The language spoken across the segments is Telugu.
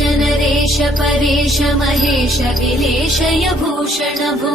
नरेश परेश महेश विलेशय भूषण भो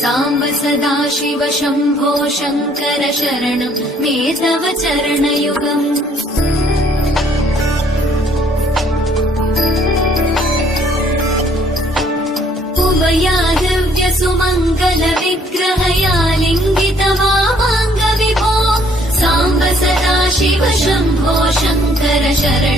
साम्ब सदा शिव शम्भो शङ्कर शरणं। मे तव चरणयुगम्। उमया दिव्य सुमङ्गल विग्रहया लिङ्गित वामाङ्ग विभो साम्ब सदा शिव शम्भो शङ्कर शरणं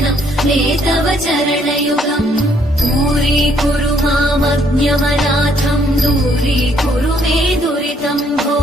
तव चरणयुगम्। दूरीकुरु मामज्ञमनाथम् दूरीकुरु मे दुरितम् भो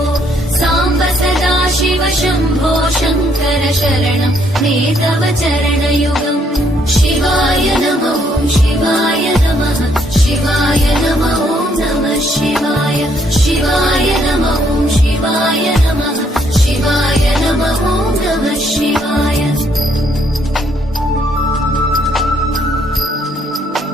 साम्ब सदा शिव शम्भो शङ्कर शरणं मे तव चरणयुगम्। शिवाय नमो शिवाय नमः शिवाय नमो नमः शिवाय शिवाय नमो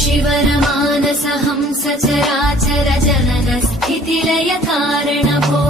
ऋषिवरमानसहंस चराचर जनन स्थितिलय कारणभो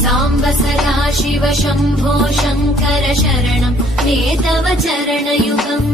साम्ब सदा शिव शम्भो शङ्कर शरणं मे तव चरणयुगम्।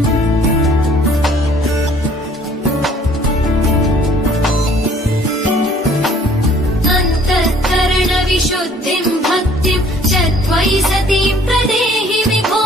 अन्तःकरणविशुद्धिम् भक्तिम् च त्वयि सतीं प्रदेहि विभो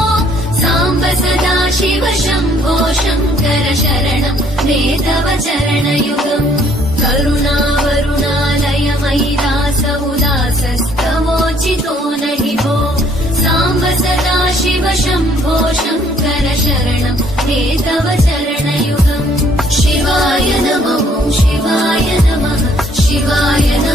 साम्ब सदा शिव शम्भो शङ्कर शरणं मे तव चरणयुगम् करुणावरुणालयमयि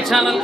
పీ ఛానల్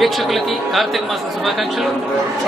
వీక్షకులకి కార్తీక మాస శుభాకాంక్షలు.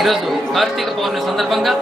ఈరోజు కార్తీక పౌర్ణమి సందర్భంగా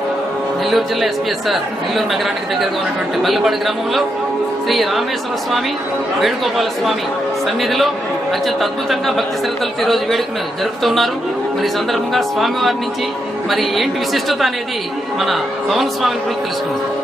నెల్లూరు జిల్లా ఎస్పీఎస్ఆర్ నెల్లూరు నగరానికి దగ్గరగా ఉన్నటువంటి బల్లిపాడు గ్రామంలో శ్రీ రామేశ్వర స్వామి వేణుగోపాల స్వామి సన్నిధిలో అత్యంత అద్భుతంగా భక్తి శ్రద్ధలతో ఈరోజు వేడుకను జరుపుతున్నారు. మరి సందర్భంగా స్వామివారి నుంచి మరి ఏంటి విశిష్టత అనేది మన పవన్ స్వామిని గురించి తెలుసుకుందాం.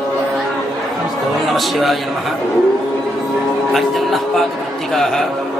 నమ శివాయ నమ. అర్జన్న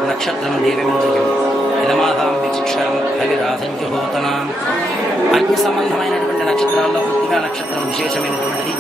నక్షత్రం దేవమింద్రియం ఇదమాహాం విచిక్షరం హవిరాధంజుహోతనాం అగ్ని సంబంధమైనటువంటి నక్షత్రాల్లో పుట్టిగా నక్షత్రం విశేషమైనటువంటిది.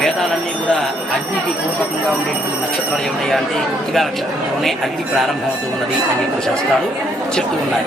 వేదాలన్నీ కూడా అగ్నికి పూర్వకంగా ఉండేటువంటి నక్షత్రాలు ఏమయ్యా అంటే పుట్టిగా నక్షత్రంలోనే అగ్ని ప్రారంభమవుతూ ఉన్నది అని చెప్పిన శాస్త్రాలు చెప్తూ ఉన్నాయి.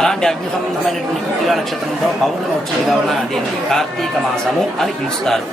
అలాంటి అగ్ని సంబంధమైనటువంటి పుట్టిగా నక్షత్రంలో పౌర్ణమి వచ్చింది కావున దీన్ని కార్తీక మాసము అని పిలుస్తారు.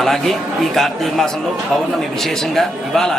అలాగే ఈ కార్తీక మాసంలో పౌర్ణమి విశేషంగా ఇవాళ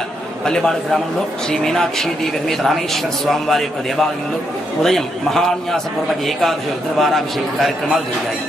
పల్లెపాడు గ్రామంలో శ్రీ మీనాక్షి దేవి సమేత రామేశ్వర స్వామి వారి యొక్క దేవాలయంలో ఉదయం మహాన్యాసపూర్వక ఏకాదశి రుద్రవారాభిషేక కార్యక్రమాలు జరిగాయి.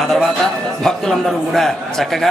ఆ తర్వాత భక్తులందరూ కూడా చక్కగా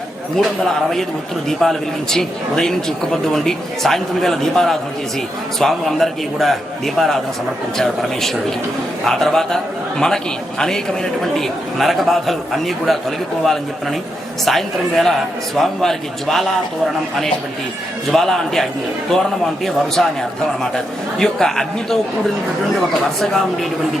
మూడు వందల అరవై ఐదు ఒత్తులు దీపాలు వెలిగించి ఉదయం నుంచి ఉక్కపొద్దు ఉండి సాయంత్రం వేళ దీపారాధన చేసి స్వాములందరికీ కూడా దీపారాధన సమర్పించారు పరమేశ్వరుడికి. ఆ తర్వాత మనకి అనేకమైనటువంటి నరక బాధలు అన్నీ కూడా తొలగిపోవాలని చెప్పనని సాయంత్రం వేళ స్వామివారికి జ్వాలా తోరణం అనేటువంటి జ్వాల అంటే అగ్ని తోరణం అంటే వరుస అనే అర్థం అనమాట ఈ యొక్క అగ్నితో కూడినటువంటి ఒక వరుసగా ఉండేటువంటి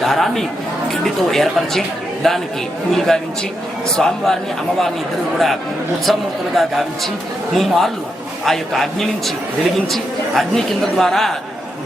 దారాన్ని కిడ్డితో ఏర్పరిచి దానికి పూలు గావించి స్వామివారిని అమ్మవారిని ఇద్దరు కూడా ఉత్సవమూర్తులుగా గావించి ముమ్మార్లు ఆ యొక్క అగ్ని నుంచి వెలిగించి అగ్ని కింద ద్వారా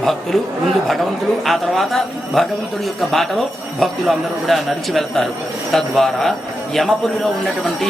భక్తులు ముందు భగవంతుడు ఆ తర్వాత భగవంతుడి యొక్క బాటలో భక్తులు అందరూ కూడా నడిచి వెళ్తారు. తద్వారా యమపురిలో ఉన్నటువంటి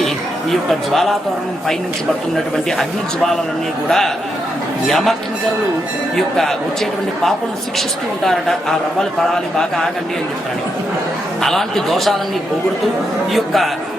ఈ యొక్క జ్వాలాతోరణం పైనుంచి పడుతున్నటువంటి అగ్ని జ్వాలలన్నీ కూడా యమకింకరులు ఈ యొక్క వచ్చేటువంటి పాపలను శిక్షిస్తూ ఉంటారట. ఆ రవ్వలు పడాలి బాగా ఆగండి అని చెప్తారని అలాంటి దోషాలన్నీ పోగొడుతూ ఈ యొక్క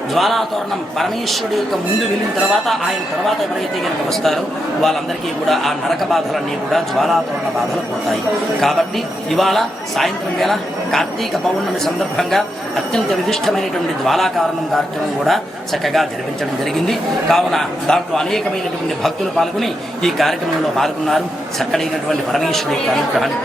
జ్వాలాతోరణం పరమేశ్వరుడు యొక్క ముందు వెళ్ళిన తర్వాత ఆయన తర్వాత ఎవరైతే కనుక వస్తారో వాళ్ళందరికీ కూడా ఆ నరక బాధలన్నీ కూడా జ్వాలాతోరణ బాధలు పోతాయి. కాబట్టి ఇవాళ సాయంత్రం వేళ కార్తీక పౌర్ణమి సందర్భంగా అత్యంత విశిష్టమైనటువంటి జ్వాలాకారణం కార్యక్రమం కూడా చక్కగా జరిపించడం జరిగింది. కావున దాంట్లో అనేకమైనటువంటి భక్తులు పాల్గొని ఈ కార్యక్రమంలో పాల్గొన్నారు. చక్కడైనటువంటి పరమేశ్వరుడి యొక్క అనుగ్రహానికి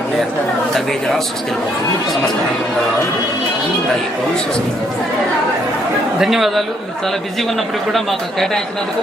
సర్వేజన సర్వే సమస్త హరి ఓం స్వస్తి. ధన్యవాదాలు. మీరు చాలా బిజీగా ఉన్నప్పటికి కూడా మాకు కేటాయించినందుకు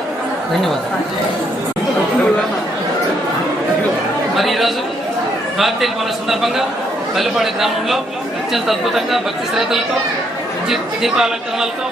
ధన్యవాదాలు. మరి ఈరోజు కార్తీక పౌర్ణమి సందర్భంగా పల్లిపాడు గ్రామంలో అత్యంత అద్భుతంగా భక్తి శ్రద్ధలతో దీపాలంకరణలతో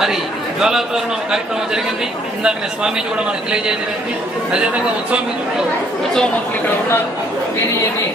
మరి జ్వాలాతోరణం కార్యక్రమం జరిగింది. ఇందాక స్వామీజీ కూడా మనకు తెలియజేయజరిగింది అదేవిధంగా ఉత్సవమూర్తులు ఉత్సవమూర్తులు ఇక్కడ ఉన్నారు. వీరిని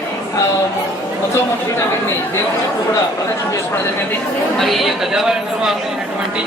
ఉత్సవమూర్తులుగా వీరిని దేవుని చుట్టూ కూడా ప్రదక్షిణ చేసుకోవడం జరిగింది. మరి ఈ యొక్క దేవాలయ నిర్వాహకులైనటువంటి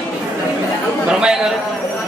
బ్రహ్మయ్య గారు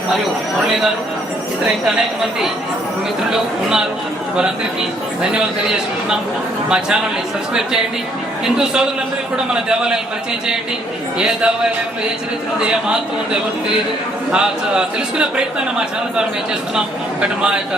మరియు మురళి గారు ఇతర ఇంకా అనేక మంది మిత్రులు ఉన్నారు. వారందరికీ ధన్యవాదాలు తెలియజేసుకుంటున్నాం మా ఛానల్ని సబ్స్క్రైబ్ చేయండి. హిందూ సోదరులందరికీ కూడా మన దేవాలయాలు పరిచయం చేయండి. ఏ దేవాలయంలో ఏ చరిత్ర ఉంది ఏ మహత్వం ఉందో ఎవరికి తెలియదు. ఆ తెలుసుకునే ప్రయత్నాన్ని మా ఛానల్ ద్వారా మేము చేస్తున్నాం. ఇక్కడ మా యొక్క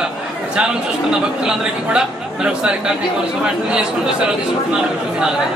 ఛానల్ చూస్తున్న భక్తులందరికీ కూడా మరొకసారి కార్తీక శుభాకాంక్షలు చేసుకుంటూ సెలవు తీసుకుంటున్నాను. నాగరాజు